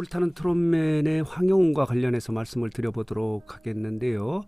불타는 트롯맨의 황영웅과 관련해서 말씀을 드려보도록 하겠는데요.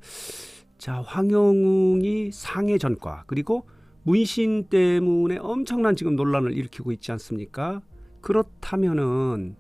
자, 황영웅이 상해 전과 그리고 문신 때문에 엄청난 지금 논란을 일으키고 있지 않습니까? 그렇다면은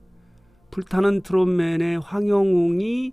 불타는 트롯맨의 황영웅이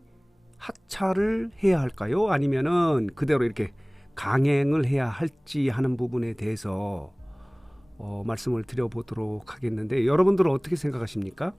하차를 해야 할까요? 아니면은 그대로 이렇게 강행을 해야 할지 하는 부분에 대해서 어, 말씀을 드려보도록 하겠는데 여러분들은 어떻게 생각하십니까?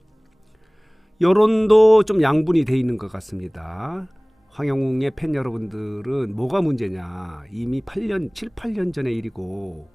여론도 좀 양분이 돼 있는 것 같습니다. 황영웅의 팬 여러분들은 뭐가 문제냐? 이미 8년, 7, 8년 전의 일이고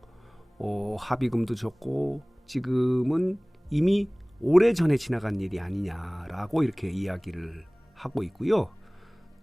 어, 합의금도 줬고 지금은 이미 오래 전에 지나간 일이 아니냐라고 이렇게 이야기를 하고 있고요.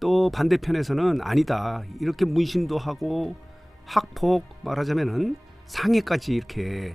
또 반대편에서는 아니다. 이렇게 문신도 하고 학폭 말하자면은 상해까지 이렇게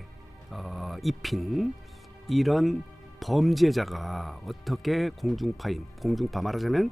어, 입힌 이런 범죄자가 어떻게 공중파임, 공중파 말하자면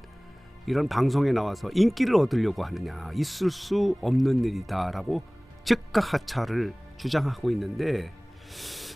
이런 방송에 나와서 인기를 얻으려고 하느냐 있을 수 없는 일이다라고 즉각 하차를 주장하고 있는데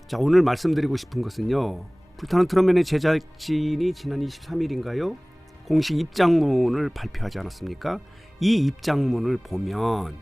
자 오늘 말씀드리고 싶은 것은요 불타는 트롯맨의 제작진이 지난 23일인가요? 공식 입장문을 발표하지 않았습니까? 이 입장문을 보면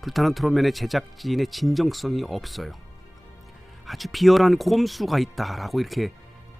불타는 트롯맨의 제작진의 진정성이 없어요. 아주 비열한 꼼수가 있다라고 이렇게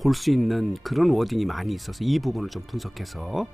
볼 수 있는 그런 워딩이 많이 있어서 이 부분을 좀 분석해서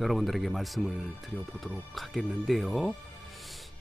여러분들에게 말씀을 드려보도록 하겠는데요.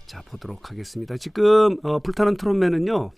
자 보도록 하겠습니다. 지금 어, 불타는 트롯맨은요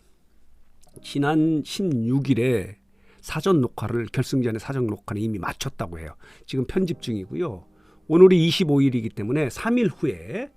지난 16일에 사전 녹화를 결승전에 사전 녹화는 이미 마쳤다고 해요. 지금 편집 중이고요. 오늘이 25일이기 때문에 3일 후에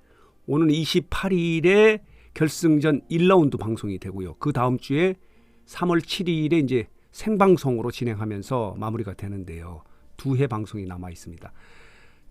오늘 28일에 결승전 1라운드 방송이 되고요. 그 다음 주에 3월 7일에 이제 생방송으로 진행하면서 마무리가 되는데요. 두해 방송이 남아 있습니다.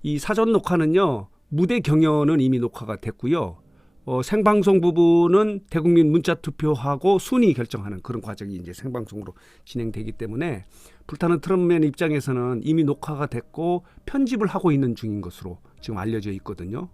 이 사전 녹화는요 무대 경연은 이미 녹화가 됐고요. 어, 생방송 부분은 대국민 문자 투표하고 순위 결정하는 그런 과정이 이제 생방송으로 진행되기 때문에 불타는 트롯맨 입장에서는 이미 녹화가 됐고 편집을 하고 있는 중인 것으로 지금 알려져 있거든요.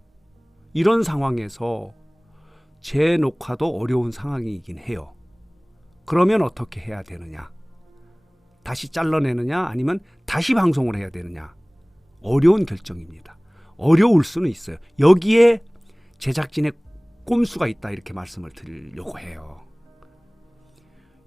이런 상황에서 재녹화도 어려운 상황이긴 해요. 그러면 어떻게 해야 되느냐? 다시 잘라내느냐 아니면 다시 방송을 해야 되느냐? 어려운 결정입니다. 어려울 수는 있어요. 여기에 제작진의 꼼수가 있다 이렇게 말씀을 드리려고 해요.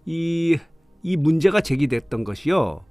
이, 이 문제가 제기됐던 것이요.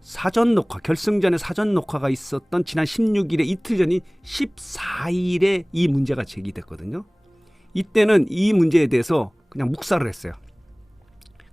사전 녹화, 결승전에 사전 녹화가 있었던 지난 16일에 이틀 전인 14일에 이 문제가 제기됐거든요. 이때는 이 문제에 대해서 그냥 묵살을 했어요.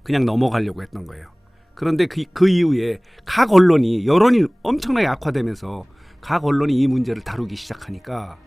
그냥 넘어가려고 했던 거예요. 그런데 그, 그 이후에 각 언론이 여론이 엄청나게 악화되면서 각 언론이 이 문제를 다루기 시작하니까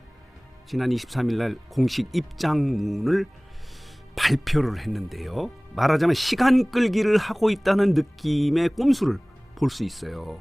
지난 23일 날 공식 입장문을 발표를 했는데요. 말하자면 시간 끌기를 하고 있다는 느낌의 꼼수를 볼 수 있어요.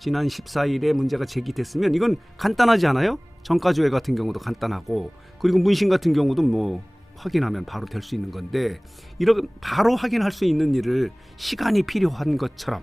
지난 14일에 문제가 제기됐으면 이건 간단하지 않아요? 정가조회 같은 경우도 간단하고 그리고 문신 같은 경우도 뭐 확인하면 바로 될 수 있는 건데 이런 바로 확인할 수 있는 일을 시간이 필요한 것처럼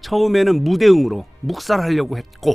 처음에는 무대응으로 묵살하려고 했고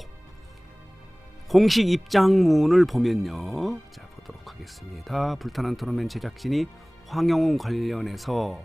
공식 입장문을 보면요. 자, 보도록 하겠습니다. 불타는 토너맨 제작진이 황영웅 관련해서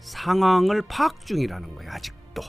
상황을 파악 중이라는 거예요. 아직도.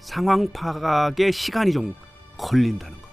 상황 파악에 시간이 좀 걸린다는 겁니다.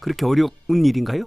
그렇게 어려운 일인가요?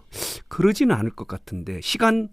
그러지는 않을 것 같은데 시간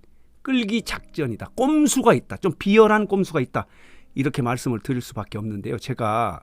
끌기 작전이다. 꼼수가 있다. 좀 비열한 꼼수가 있다. 이렇게 말씀을 드릴 수밖에 없는데요. 제가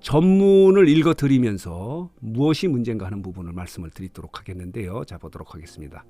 전문을 읽어 드리면서 무엇이 문제인가 하는 부분을 말씀을 드리도록 하겠는데요. 자 보도록 하겠습니다.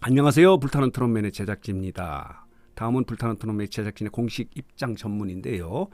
안녕하세요. 불타는 트롯맨의 제작진입니다. 다음은 불타는 트롯맨 제작진의 공식 입장 전문인데요.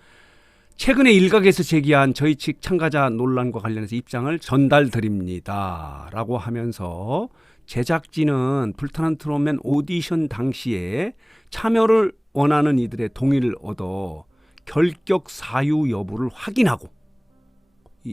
최근에 일각에서 제기한 저희 측 참가자 논란과 관련해서 입장을 전달드립니다. 라고 하면서 제작진은 불타는 트롯맨 오디션 당시에 참여를 원하는 이들의 동의를 얻어 결격 사유 여부를 확인하고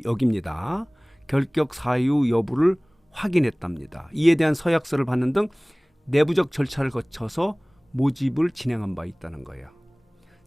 여기입니다. 결격 사유 여부를 확인했답니다. 이에 대한 서약서를 받는 등 내부적 절차를 거쳐서 모집을 진행한 바 있다는 거예요.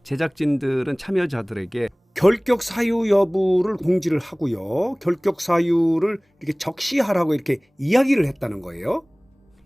제작진들은 참여자들에게 결격 사유 여부를 공지를 하고요. 결격 사유를 이렇게 적시하라고 이렇게 이야기를 했다는 거예요.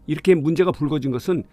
이렇게 문제가 불거진 것은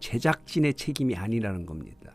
제작진의 책임이 아니라는 겁니다.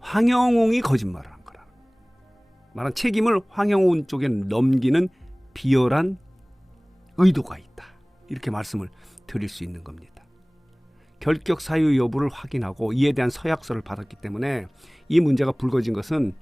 황영웅이 거짓말을 한 거라. 말한 책임을 황영훈 쪽에 넘기는 비열한 의도가 있다. 이렇게 말씀을 드릴 수 있는 겁니다. 결격 사유 여부를 확인하고 이에 대한 서약서를 받았기 때문에 이 문제가 불거진 것은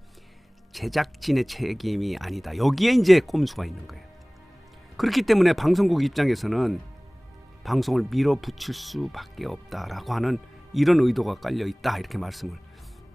제작진의 책임이 아니다. 여기에 이제 꼼수가 있는 거예요. 그렇기 때문에 방송국 입장에서는 방송을 밀어붙일 수밖에 없다라고 하는 이런 의도가 깔려 있다 이렇게 말씀을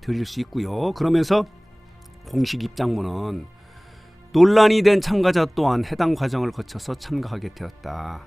드릴 수 있고요. 그러면서 공식 입장문은 논란이 된 참가자 또한 해당 과정을 거쳐서 참가하게 되었다.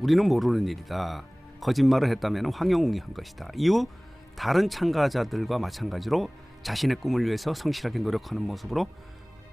우리는 모르는 일이다. 거짓말을 했다면 황영웅이 한 것이다. 이후 다른 참가자들과 마찬가지로 자신의 꿈을 위해서 성실하게 노력하는 모습으로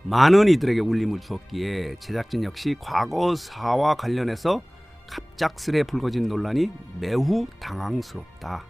많은 이들에게 울림을 주었기에 제작진 역시 과거사와 관련해서 갑작스레 불거진 논란이 매우 당황스럽다.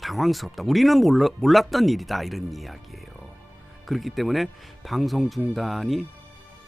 당황스럽다. 우리는 몰라, 몰랐던 일이다. 이런 이야기예요. 그렇기 때문에 방송 중단이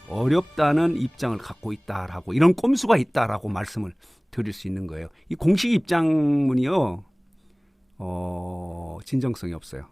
어렵다는 입장을 갖고 있다라고 이런 꼼수가 있다라고 말씀을 드릴 수 있는 거예요. 이 공식 입장문이요. 어, 진정성이 없어요.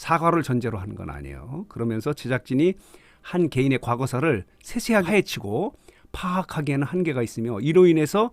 사과를 전제로 하는 건 아니에요. 그러면서 제작진이 한 개인의 과거사를 세세하게 파헤치고 파악하기에는 한계가 있으며 이로 인해서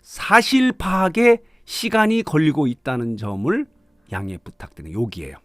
사실 파악에 시간이 걸리고 있다는 점을 양해 부탁드리는 여기에요.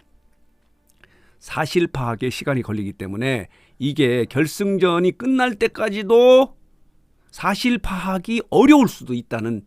사실 파악에 시간이 걸리기 때문에 이게 결승전이 끝날 때까지도 사실 파악이 어려울 수도 있다는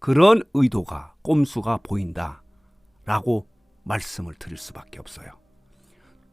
그런 의도가 꼼수가 보인다라고 말씀을 드릴 수밖에 없어요.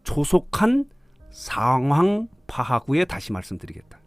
조속한 상황 파악 후에 다시 말씀드리겠다.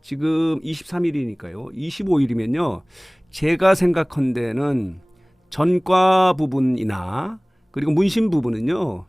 지금 23일이니까요. 25일이면요. 제가 생각한데는 전과 부분이나 그리고 문신 부분은요.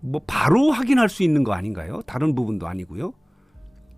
뭐 바로 확인할 수 있는 거 아닌가요? 다른 부분도 아니고요.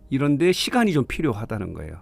이런데 시간이 좀 필요하다는 거예요.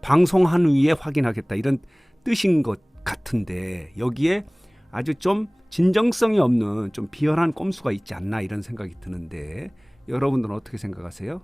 방송한 후에 확인하겠다 이런 뜻인 것 같은데 여기에 아주 좀 진정성이 없는 좀 비열한 꼼수가 있지 않나 이런 생각이 드는데 여러분들은 어떻게 생각하세요?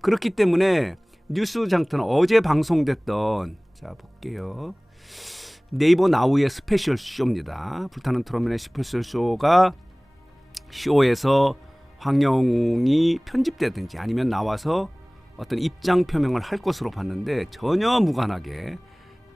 그렇기 때문에 뉴스 장터는 어제 방송됐던 자 볼게요. 네이버 나우의 스페셜 쇼입니다. 불타는 트롯맨의 스페셜 쇼가 쇼에서 황영웅이 편집되든지 아니면 나와서 어떤 입장 표명을 할 것으로 봤는데 전혀 무관하게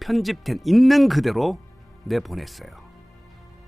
편집된 있는 그대로 내보냈어요.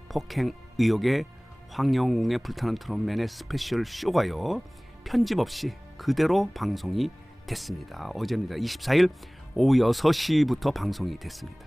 폭행 의혹의 황영웅의 불타는 트롯맨의 스페셜 쇼가요. 편집 없이 그대로 방송이 됐습니다. 어제입니다. 24일 오후 6시부터 방송이 됐습니다.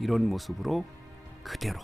이런 모습으로 그대로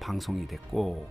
방송이 됐고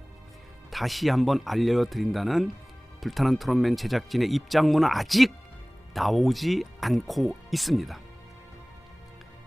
다시 한번 알려드린다는 불타는 트롯맨 제작진의 입장문은 아직 나오지 않고 있습니다.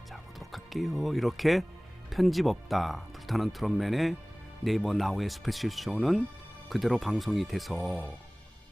자 보도록 할게요. 이렇게 편집 없다. 불타는 트롯맨의 네이버 나우의 스페셜 쇼는 그대로 방송이 돼서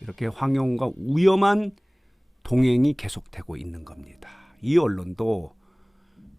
이렇게 황영우가 위험한 동행이 계속되고 있는 겁니다. 이 언론도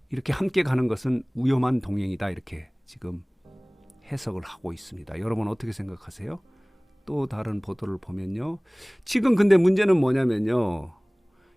이렇게 함께 가는 것은 위험한 동행이다 이렇게 지금 해석을 하고 있습니다. 여러분 어떻게 생각하세요? 또 다른 보도를 보면요. 지금 근데 문제는 뭐냐면요.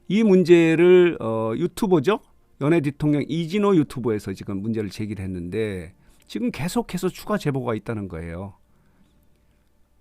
이 문제를 어, 유튜버죠. 연예 대통령 이진호 유튜버에서 지금 문제를 제기를 했는데 지금 계속해서 추가 제보가 있다는 거예요.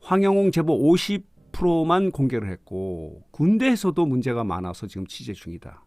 황영웅 제보 50%만 공개를 했고 군대에서도 문제가 많아서 지금 취재 중이다.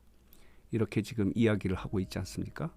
이렇게 지금 이야기를 하고 있지 않습니까?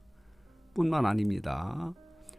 뿐만 아닙니다.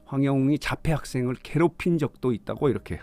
황영웅이 자폐 학생을 괴롭힌 적도 있다고 이렇게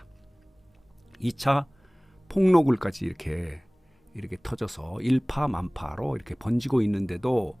2차 폭로글까지 이렇게 이렇게 터져서 일파만파로 이렇게 번지고 있는데도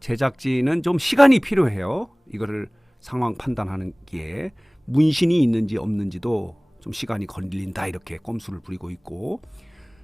제작진은 좀 시간이 필요해요. 이거를 상황 판단하는 게 문신이 있는지 없는지도 좀 시간이 걸린다 이렇게 꼼수를 부리고 있고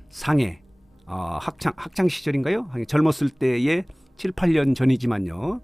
상해 어, 학창 학창 시절인가요? 젊었을 때의 7, 8년 전이지만요.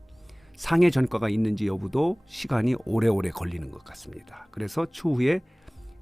상해 전과가 있는지 여부도 시간이 오래오래 걸리는 것 같습니다. 그래서 추후에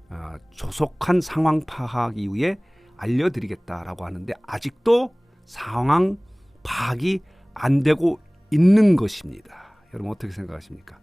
어, 조속한 상황 파악 이후에 알려드리겠다라고 하는데 아직도 상황 파악이 안 되고 있는 것입니다. 여러분 어떻게 생각하십니까?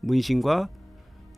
문신과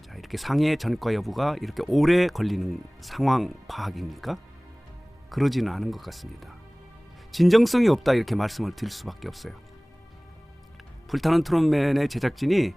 자, 이렇게 상해 전과 여부가 이렇게 오래 걸리는 상황 파악입니까? 그러지는 않은 것 같습니다. 진정성이 없다 이렇게 말씀을 드릴 수밖에 없어요. 불타는 트롯맨의 제작진이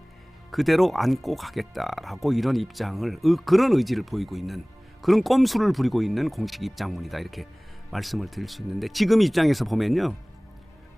그대로 안고 가겠다라고 이런 입장을 그런 의지를 보이고 있는 그런 꼼수를 부리고 있는 공식 입장문이다 이렇게 말씀을 드릴 수 있는데 지금 입장에서 보면요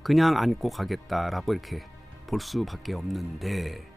그냥 안고 가겠다라고 이렇게 볼 수밖에 없는데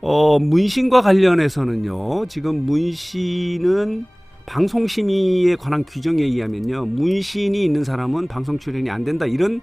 어, 문신과 관련해서는요 지금 문신은 방송 심의에 관한 규정에 의하면요 문신이 있는 사람은 방송 출연이 안 된다 이런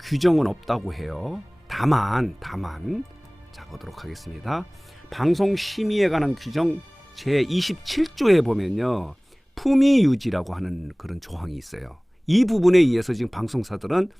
규정은 없다고 해요 다만 다만 자 보도록 하겠습니다 방송 심의에 관한 규정 제 27조에 보면요 품위 유지라고 하는 그런 조항이 있어요. 이 부분에 의해서 지금 방송사들은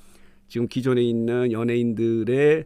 지금 기존에 있는 연예인들의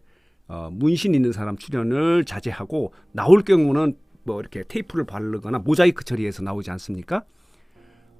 어, 문신 있는 사람 출연을 자제하고 나올 경우는 뭐 이렇게 테이프를 바르거나 모자이크 처리해서 나오지 않습니까?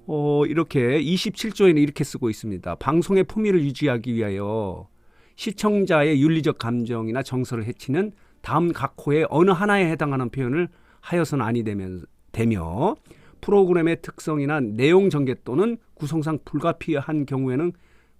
어, 이렇게 27조에는 이렇게 쓰고 있습니다. 방송의 품위를 유지하기 위하여 시청자의 윤리적 감정이나 정서를 해치는 다음 각 호의 어느 하나에 해당하는 표현을 하여서는 아니 되면 되며 프로그램의 특성이나 내용 전개 또는 구성상 불가피한 경우에는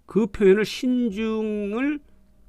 그 표현을 신중을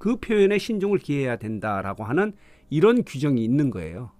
그 표현에 신중을 기해야 된다라고 하는 이런 규정이 있는 거예요.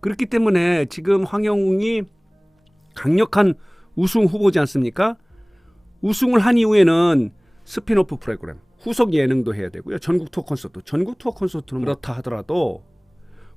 그렇기 때문에 지금 황영웅이 강력한 우승 후보지 않습니까? 우승을 한 이후에는 스피노프 프로그램, 후속 예능도 해야 되고요. 전국 투어 콘서트, 전국 투어 콘서트는 그렇다 하더라도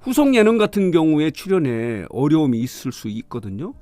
후속 예능 같은 경우에 출연에 어려움이 있을 수 있거든요.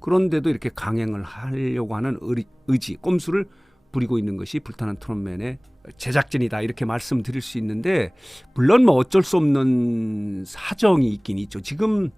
그런데도 이렇게 강행을 하려고 하는 의, 의지, 꼼수를 부리고 있는 것이 불타는 트롯맨의 제작진이다 이렇게 말씀드릴 수 있는데 물론 뭐 어쩔 수 없는 사정이 있긴 있죠. 지금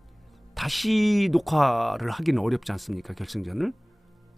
다시 녹화를 하기는 어렵지 않습니까 결승전을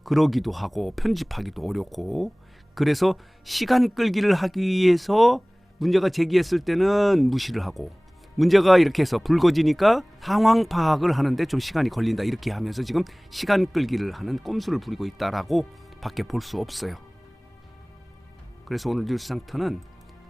그러기도 하고 편집하기도 어렵고 그래서 시간 끌기를 하기 위해서 문제가 제기했을 때는 무시를 하고 문제가 이렇게 해서 불거지니까 상황 파악을 하는데 좀 시간이 걸린다 이렇게 하면서 지금 시간 끌기를 하는 꼼수를 부리고 있다라고 밖에 볼 수 없어요. 그래서 오늘 뉴스 상터는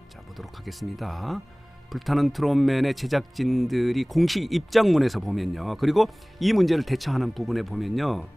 자 보도록 하겠습니다. 불타는 트롯맨의 제작진들이 공식 입장문에서 보면요. 그리고 이 문제를 대처하는 부분에 보면요.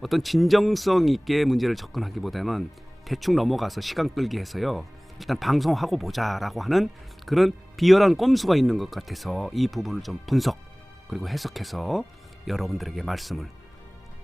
어떤 진정성 있게 문제를 접근하기보다는 대충 넘어가서 시간 끌기 해서요. 일단 방송하고 보자라고 하는 그런 비열한 꼼수가 있는 것 같아서 이 부분을 좀 분석 그리고 해석해서 여러분들에게 말씀을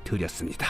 드렸습니다.